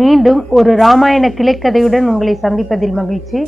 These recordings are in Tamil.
மீண்டும் ஒரு ராமாயண கிளைக்கதையுடன் உங்களை சந்திப்பதில் மகிழ்ச்சி.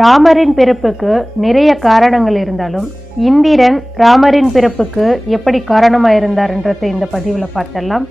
ராமரின் பிறப்புக்கு நிறைய காரணங்கள் இருந்தாலும் இந்திரன் ராமரின் பிறப்புக்கு எப்படி காரணமாக இருந்தார்ன்றதை இந்த பதிவில் பார்த்தலாம்.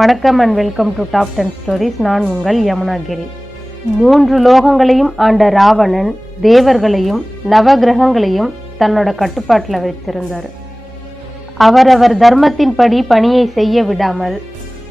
வணக்கம் and welcome to top ten stories நான் உங்கள் யமுனாகிரி மூன்று லோகங்களையும் ஆண்ட ராவணன் தேவர்களையும் நவகிரகங்களையும் தன்னோட கட்டுப்பாட்டில் வைத்திருந்தார். அவரவர் தர்மத்தின்படி பணியை செய்ய விடாமல்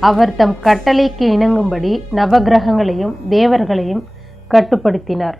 அவர் தம் கட்டளைக்கு இணங்கும்படி நவகிரகங்களையும் தேவர்களையும் கட்டுப்படுத்தினார்.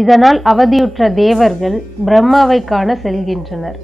இதனால் அவதியுற்ற தேவர்கள் பிரம்மாவை காண செல்கின்றனர்.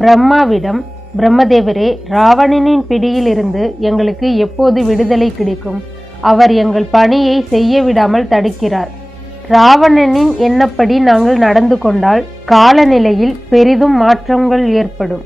பிரம்மாவிடம் பிரம்மதேவரே ராவணனின் பிடியிலிருந்து எங்களுக்கு எப்போது விடுதலை கிடைக்கும்? அவர் எங்கள் பணியை செய்ய விடாமல் தடுக்கிறார். ராவணனின் எண்ணப்படி நாங்கள் நடந்து கொண்டால் காலநிலையில் பெரிதும் மாற்றங்கள் ஏற்படும்.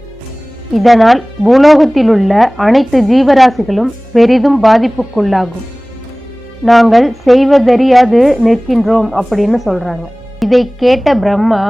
இதனால் பூலோகத்தில் உள்ள அனைத்து ஜீவராசிகளும் பெரிதும் பாதிப்புக்குள்ளாகும். நாங்கள் செய்வதறியாது நிற்கின்றோம் அப்படின்னு சொல்றாங்க. இதை கேட்ட பிரம்மா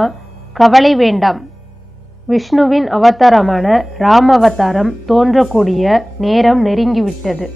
கவலை வேண்டாம். விஷ்ணுவின் அவதாரமான ராம அவதாரம் தோன்றக்கூடிய நேரம் நெருங்கிவிட்டது.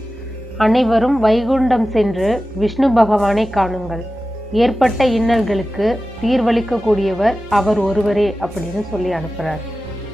அனைவரும் வைகுண்டம் சென்று விஷ்ணு பகவானை காணுங்கள். ஏற்பட்ட இன்னல்களுக்கு தீர்வளிக்கக்கூடியவர் அவர் ஒருவரே அப்படின்னு சொல்லி அனுப்புகிறார்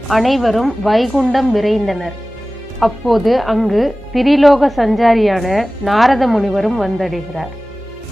அனைவரும் வைகுண்டம் விரைந்தனர். அப்போது அங்கு திரிலோக சஞ்சாரியான நாரத முனிவரும் வந்தடைகிறார்.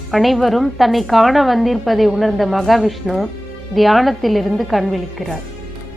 அனைவரும் தன்னை காண வந்திருப்பதை உணர்ந்த மகாவிஷ்ணு தியானத்திலிருந்து கண்விழிக்கிறார்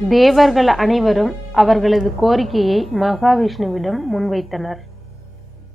தேவர்கள் அனைவரும் அவர்களது கோரிக்கையை மகாவிஷ்ணுவிடம் முன்வைத்தனர்.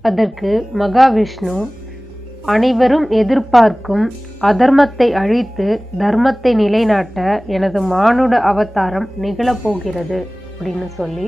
அதற்கு மகாவிஷ்ணு அனைவரும் எதிர்பார்க்கும் அதர்மத்தை அழித்து தர்மத்தை நிலைநாட்ட எனது மானுட அவதாரம் நிகழப்போகிறது அப்படின்னு சொல்லி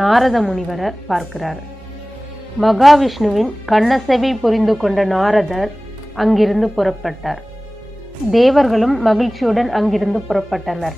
நாரத முனிவரை பார்க்கிறார். மகாவிஷ்ணுவின் கண்ணசேவை புரிந்து கொண்ட நாரதர் அங்கிருந்து புறப்பட்டார். தேவர்களும் மகிழ்ச்சியுடன் அங்கிருந்து புறப்பட்டனர்.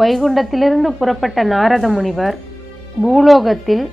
வைகுண்டத்திலிருந்து புறப்பட்ட நாரத முனிவர் பூலோகத்தில்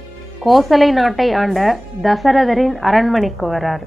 கோசலை நாட்டை ஆண்ட தசரதரின் அரண்மனைக்கு வரார்.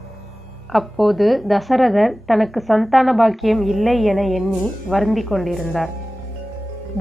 அப்போது தசரதர் தனக்கு சந்தான பாக்கியம் இல்லை என எண்ணி வருந்தி கொண்டிருந்தார்.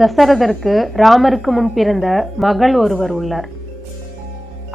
தசரதருக்கு ராமருக்கு முன் பிறந்த மகள் ஒருவர் உள்ளார்.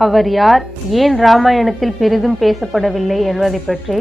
அவர் யார் ஏன் ராமாயணத்தில் பெரிதும் பேசப்படவில்லை என்பதை பற்றி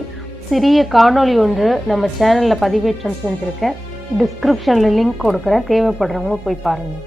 சிறிய காணொளி ஒன்று நம்ம சேனலில் பதிவேற்றம் செஞ்சுருக்கேன் டிஸ்கிரிப்ஷனில் லிங்க் கொடுக்குறேன் தேவைப்படுறவங்க போய் பாருங்கள்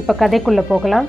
இப்போ கதைக்குள்ளே போகலாம்.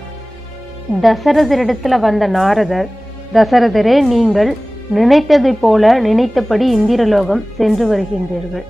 தசரதரிடத்தில் வந்த நாரதர் தசரதரே நீங்கள் நினைத்ததை போல நினைத்தபடி இந்திரலோகம் சென்று வருகின்றீர்கள்.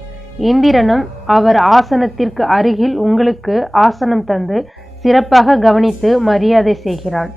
இந்திரனும் அவர் ஆசனத்திற்கு அருகில் உங்களுக்கு ஆசனம் தந்து சிறப்பாக கவனித்து மரியாதை செய்கிறான்.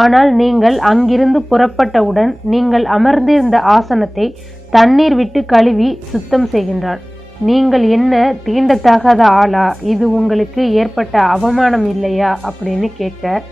ஆனால் நீங்கள் அங்கிருந்து புறப்பட்டவுடன் நீங்கள் அமர்ந்திருந்த ஆசனத்தை தண்ணீர் விட்டு கழுவி சுத்தம் செய்கின்றான். நீங்கள் என்ன தீண்டத்தகாத ஆளா? இது உங்களுக்கு ஏற்பட்ட அவமானம் இல்லையா? அப்படின்னு கேட்க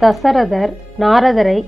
தசரதர் நாரதரை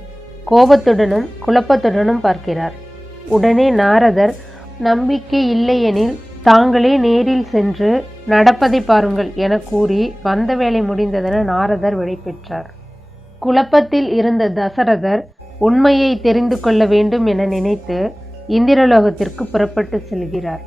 கோபத்துடனும் குழப்பத்துடனும் பார்க்கிறார். உடனே நாரதர் நம்பிக்கை இல்லையெனில் தாங்களே நேரில் சென்று நடப்பதை பாருங்கள் என கூறி வந்த வேலை முடிந்ததென நாரதர் விடைபெற்றார் குழப்பத்தில் இருந்த தசரதர் உண்மையை தெரிந்து கொள்ள வேண்டும் என நினைத்து இந்திரலோகத்திற்கு புறப்பட்டு செல்கிறார்.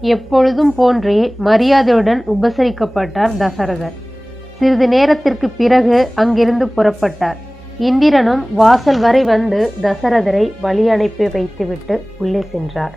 எப்பொழுதும் போன்றே மரியாதையுடன் உபசரிக்கப்பட்டார் தசரதர். சிறிது நேரத்திற்கு பிறகு அங்கிருந்து புறப்பட்டார். இந்திரனும் வாசல் வரை வந்து தசரதரை வழி அனுப்பி வைத்துவிட்டு உள்ளே சென்றார்.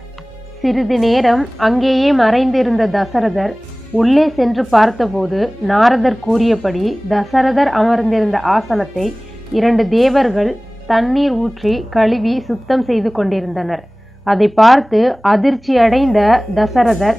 சிறிது நேரம் அங்கேயே மறைந்திருந்த தசரதர் உள்ளே சென்று பார்த்தபோது நாரதர் கூறியபடி தசரதர் அமர்ந்திருந்த ஆசனத்தை இரண்டு தேவர்கள் தண்ணீர் ஊற்றி கழுவி சுத்தம் செய்து கொண்டிருந்தனர். அதை பார்த்து அதிர்ச்சி அடைந்த தசரதர்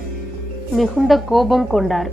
மிகுந்த கோபம் கொண்டார்.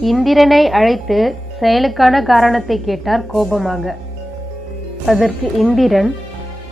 இந்திரனை அழைத்து செயலுக்கான காரணத்தை கேட்டார் கோபமாக. அதற்கு இந்திரன்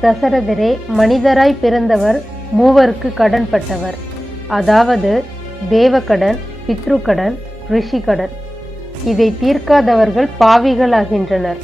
தசரதரே மனிதராய் பிறந்தவர் மூவருக்கு கடன் பட்டவர். அதாவது தேவக்கடன் பித்ருக்கடன் ரிஷிகடன். இதை தீர்க்காதவர்கள் பாவிகளாகின்றனர்.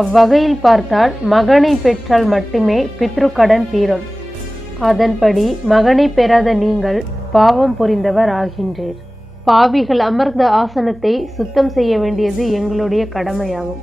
அவ்வகையில் பார்த்தால் மகனை பெற்றால் மட்டுமே பித்ருக்கடன் தீரும். அதன்படி மகனை பெறாத நீங்கள் பாவம் புரிந்தவர் ஆகின்றீர். பாவிகள் அமர்ந்த ஆசனத்தை சுத்தம் செய்ய வேண்டியது எங்களுடைய கடமையாகும்.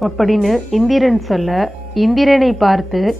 அப்படின்னு இந்திரன் சொல்ல இந்திரனை பார்த்து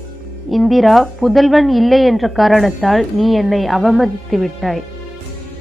இந்திரா புதல்வன் இல்லை என்ற காரணத்தால் நீ என்னை அவமதித்து விட்டாய்.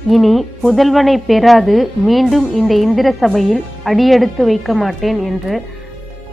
இனி புதல்வனை பெறாது மீண்டும் இந்த இந்திர சபையில் அடியெடுத்து வைக்க மாட்டேன் என்று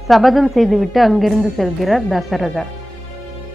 சபதம் செய்துவிட்டு அங்கிருந்து செல்கிறார் தசரதர்.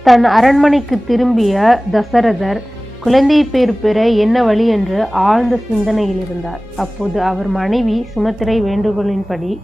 தன் அரண்மனைக்கு திரும்பிய தசரதர் குழந்தை பேர் பெற என்ன வழி? என்று ஆழ்ந்த சிந்தனையில் இருந்தார். அப்போது அவர் மனைவி சுமத்திரை வேண்டுகோளின்படி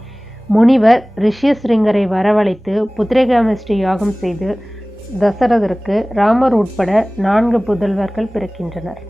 முனிவர் ரிஷ்யசிருங்கரை வரவழைத்து புத்திரகாமஸ்ரீ யாகம் செய்து தசரதருக்கு ராமர் உட்பட நான்கு புதல்வர்கள் பிறக்கின்றனர்.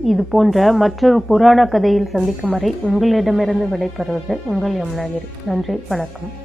இது போன்ற மற்றொரு புராண கதையில் சந்திக்கும் வரை உங்களிடமிருந்து விடைபெறுவது உங்கள் யமுனாகிரி. நன்றி வணக்கம்.